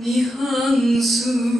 Nihansun.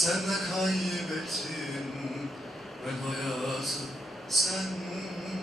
Sen de kaybettin ben hayatı Sen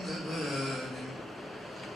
de benim.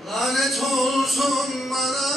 Lanet olsun bana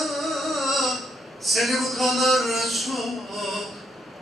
Seni bu kadar çok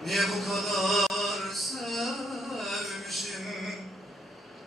Niye bu kadar sevmişim?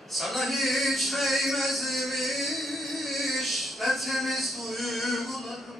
Sana hiç değmezmiş Ben temiz duygularım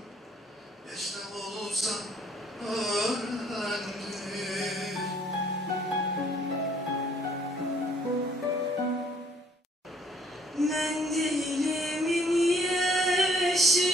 wish you.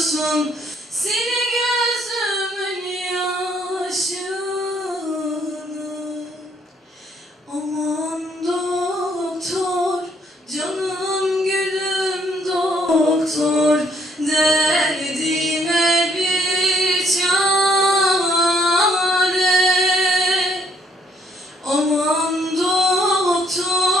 Aman doktor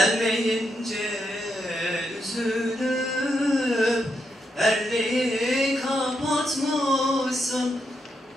Gelmeyince üzülüp Perdeyi kapatmışsın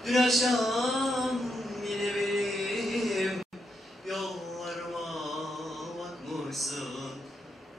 Dün akşam yine benim Yollarıma bakmışsın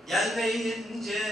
Gelmeyince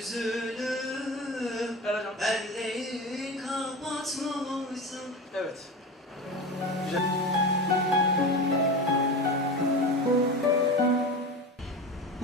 üzülüp. Perdeyi kapatmışsın Evet.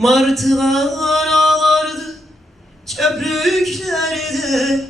Martılar ağlardı çöplüklerde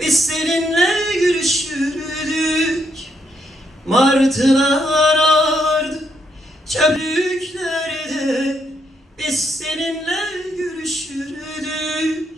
Biz seninle görüşürdük Martılar ağlardı çöplüklerde Biz seninle görüşürdük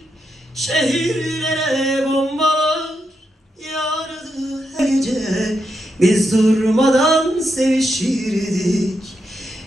Şehirlere bombalar yağardı her gece Biz durmadan sevişirdik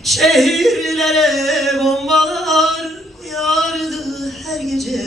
Şehirlere bombalar yağardı her gece.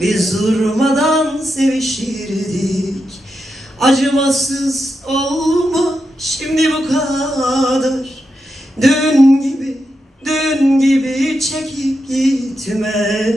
Biz durmadan sevişirdik. Acımasız olma şimdi bu kadar. Dün gibi, dün gibi çekip gitme.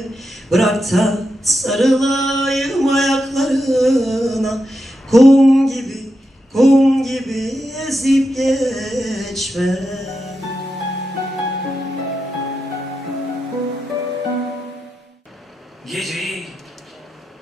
Bırak da sarılayım ayaklarına. Kum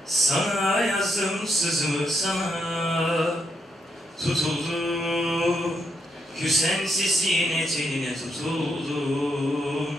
sana yazdım sızımı sana Tutuldu. Küsen sesine teline tutuldum.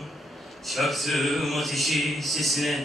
Çaktım ateşi sesine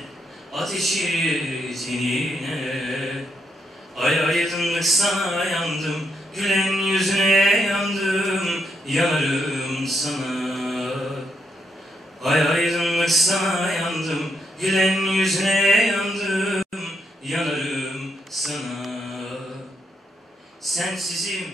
Ateşi tenine. Ay aydınlık sana yandım Gülen yüzüne yandım Yanarım sana. Ay aydınlık sana yandım Gülen yüzüne Sensizim.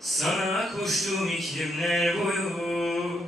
Sana koştum iklimler boyu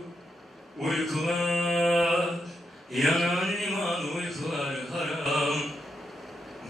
Uykular Yanan liman uykular haram.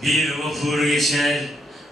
Bir vapur geçer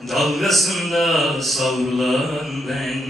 Dalgasında savrulan ben.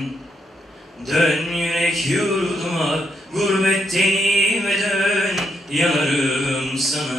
Dön yürek yurduma, gurbet tenime dön, yanarım sana.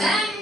Thank you.